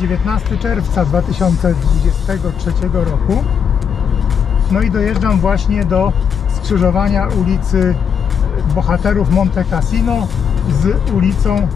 19 czerwca 2023 roku. No i dojeżdżam właśnie do skrzyżowania ulicy Bohaterów Monte Cassino z ulicą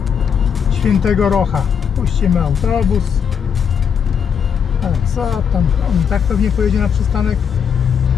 Świętego Rocha. Puścimy autobus. A co tam? On tak pewnie pojedzie na przystanek?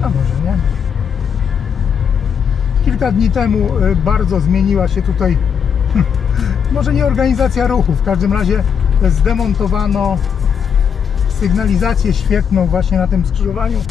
A może nie. Kilka dni temu y, bardzo zmieniła się tutaj, może nie organizacja ruchu, w każdym razie zdemontowano sygnalizację świetną właśnie na tym skrzyżowaniu.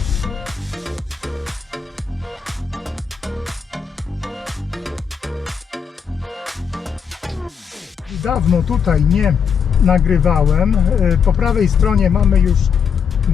Dawno tutaj nie nagrywałem. Y, Po prawej stronie mamy już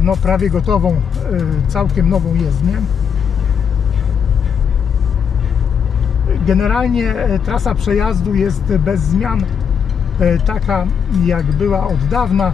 no, prawie gotową, y, całkiem nową jezdnię. Generalnie e, trasa przejazdu jest bez zmian e, taka jak była od dawna.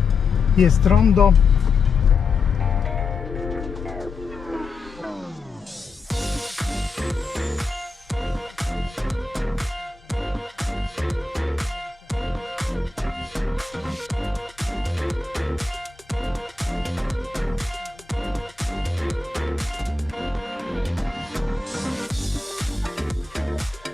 Jest rondo.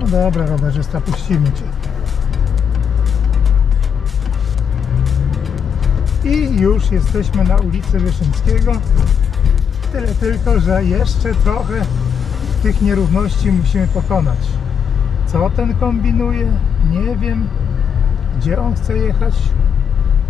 No dobra, rowerzysta, puścimy Cię. I już jesteśmy na ulicy Wyszyńskiego. Tyle tylko, że jeszcze trochę tych nierówności musimy pokonać. Co ten kombinuje? Nie wiem. Gdzie on chce jechać?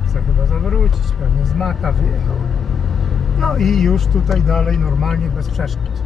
Chce chyba zawrócić, pewnie z maka wyjechał. No i już tutaj dalej normalnie bez przeszkód.